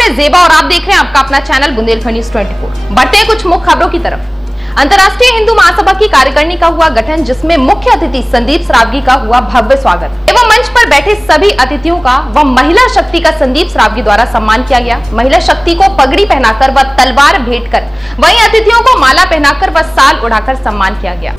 मैं जेबा और आप देख रहे हैं आपका अपना चैनल बुंदेलखंड न्यूज़ 24 बढ़ते हैं कुछ मुख्य खबरों की तरफ़। अंतर्राष्ट्रीय हिंदू महासभा की कार्यकारिणी का हुआ गठन, जिसमें मुख्य अतिथि संदीप सरावगी का हुआ भव्य स्वागत। एवं मंच पर बैठे सभी अतिथियों का व महिला शक्ति का संदीप सरावगी द्वारा सम्मान किया गया। महिला शक्ति को पगड़ी पहनाकर व तलवार भेंट कर वही अतिथियों को माला पहनाकर व साल उड़ाकर सम्मान किया गया।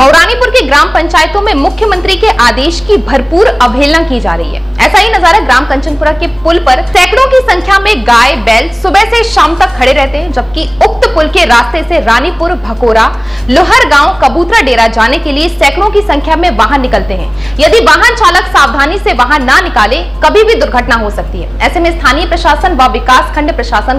मौरानीपुर के ग्राम पंचायतों में मुख्यमंत्री के आदेश की भरपूर अवहेलना की जा रही है। ऐसा ही नज़ारा ग्राम कंचनपुरा के पुल पर सैकड़ों की संख्या में गाय, बैल सुबह से शाम तक खड़े रहते हैं, जबकि उक्त पुल के रास्ते से रानीपुर, भकोरा, लोहर गाँव, कबूतरा डेरा जाने के लिए सैकड़ों की संख्या में वाहन निकलते हैं। यदि वाहन चालक सावधानी से वाहन ना निकाले, कभी भी दुर्घटना हो सकती है। ऐसे में स्थानीय प्रशासन व विकास खंड प्रशासन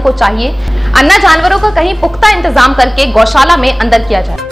को चाहिए अन्ना जानवरों का कहीं पुख्ता इंतज़ाम करके गौशाला में अंदर किया जाए।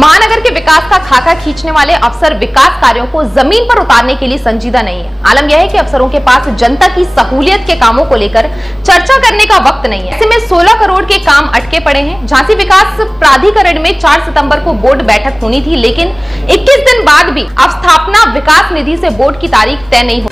महानगर के विकास का खाका खींचने वाले अफसर विकास कार्यों को ज़मीन पर उतारने के लिए संजीदा नहीं है। आलम यह है कि अफसरों के पास जनता की सहूलियत के कामों को लेकर चर्चा करने का वक्त नहीं है। ऐसे में 16 करोड़ के काम अटके पड़े हैं। झांसी विकास प्राधिकरण में 4 सितंबर को बोर्ड बैठक होनी थी, लेकिन 21 दिन बाद भी अवस्थापना विकास निधि से बोर्ड की तारीख तय नहीं हो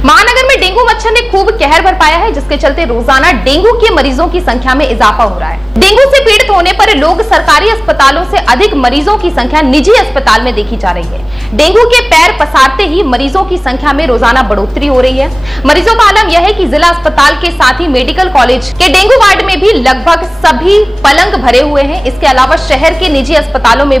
महानगर में डेंगू मच्छर ने खूब कहर भर पाया है, जिसके चलते रोज़ाना डेंगू के मरीजों की संख्या में इजाफा हो रहा है। डेंगू से पीड़ित होने पर लोग सरकारी अस्पतालों से अधिक मरीजों की संख्या निजी अस्पताल में देखी जा रही है। डेंगू के पैर पसारते ही मरीजों की संख्या में रोज़ाना बढ़ोतरी हो रही है। मरीजों का आलम यह है की जिला अस्पताल के साथ ही मेडिकल कॉलेज के डेंगू वार्ड में भी लगभग सभी पलंग भरे हुए हैं। इसके अलावा शहर के निजी अस्पतालों में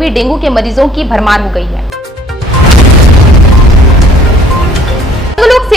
भी डेंगू के मरीजों की भरमार हो गई है।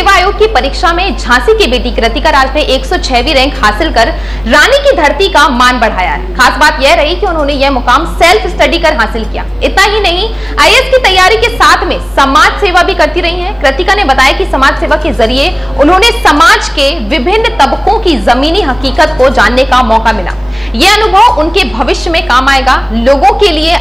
सेवा आयोग की परीक्षा में झांसी की बेटी कृतिका राज ने 106वीं रैंक हासिल कर रानी की धरती का मान बढ़ाया है। खास बात यह रही कि उन्होंने यह मुकाम सेल्फ स्टडी कर हासिल किया। इतना ही नहीं, आईएएस की तैयारी के साथ में समाज सेवा भी करती रही हैं। कृतिका ने बताया कि समाज सेवा के ज़रिए उन्होंने समाज के विभिन्न तबकों की जमीनी हकीकत को जानने का मौका मिला। यह अनुभव उनके भविष्य में काम आएगा। लोगों के लिए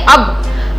अब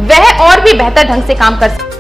वह और भी बेहतर ढंग से काम कर सकते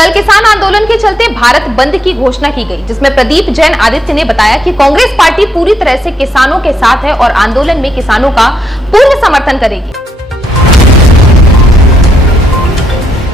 कल किसान आंदोलन के चलते भारत बंद की घोषणा की गई, जिसमें प्रदीप जैन आदित्य ने बताया कि कांग्रेस पार्टी पूरी तरह से किसानों के साथ है और आंदोलन में किसानों का पूर्ण समर्थन करेगी।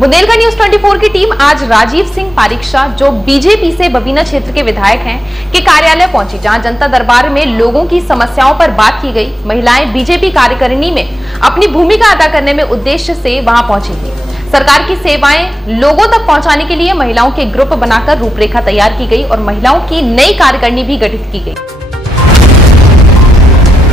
बुंदेलखंड न्यूज़ 24 की टीम आज राजीव सिंह पारीक्षा, जो बीजेपी से बबीना क्षेत्र के विधायक हैं, के कार्यालय पहुँची, जहाँ जनता दरबार में लोगों की समस्याओं पर बात की गई। महिलाएँ बीजेपी कार्यकारिणी में अपनी भूमिका अदा करने में उद्देश्य से वहाँ पहुँची थी। सरकार की सेवाएँ लोगों तक पहुँचाने के लिए महिलाओं के ग्रुप बनाकर रूपरेखा तैयार की गई और महिलाओं की नई कार्यकारिणी भी गठित की गई।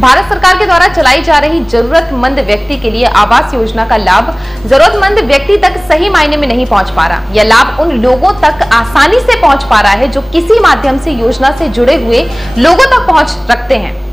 भारत सरकार के द्वारा चलाई जा रही जरूरतमंद व्यक्ति के लिए आवास योजना का लाभ जरूरतमंद व्यक्ति तक सही मायने में नहीं पहुँच पा रहा। यह लाभ उन लोगों तक आसानी से पहुँच पा रहा है जो किसी माध्यम से योजना से जुड़े हुए लोगों तक पहुँच रखते हैं।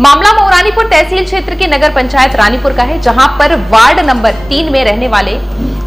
मामला मौरानीपुर तहसील क्षेत्र के नगर पंचायत रानीपुर का है, जहाँ पर वार्ड नंबर तीन में रहने वाले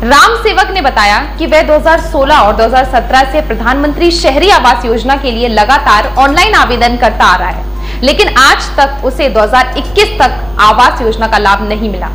राम सेवक ने बताया कि वह 2016 और 2017 से प्रधानमंत्री शहरी आवास योजना के लिए लगातार ऑनलाइन आवेदन करता आ रहा है, लेकिन आज तक उसे 2021 तक आवास योजना का लाभ नहीं मिला।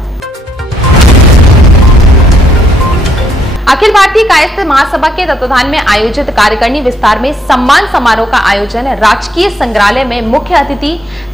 अखिल भारतीय कायस्थ महासभा के तत्वाधान में आयोजित कार्यकारिणी विस्तार में सम्मान समारोह का आयोजन राजकीय संग्रहालय में मुख्य अतिथि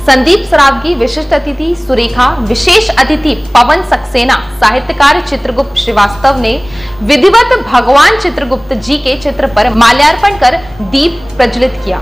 संदीप सरावगी, विशिष्ट अतिथि सुरेखा, विशेष अतिथि पवन सक्सेना, साहित्यकार चित्रगुप्त श्रीवास्तव ने विधिवत भगवान चित्रगुप्त जी के चित्र पर माल्यार्पण कर दीप प्रज्वलित किया।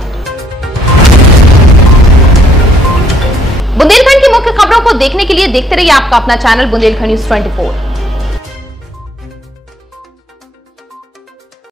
बुंदेलखंड की मुख्य खबरों को देखने के लिए देखते रहिए आपका अपना चैनल बुंदेलखंड न्यूज़ 24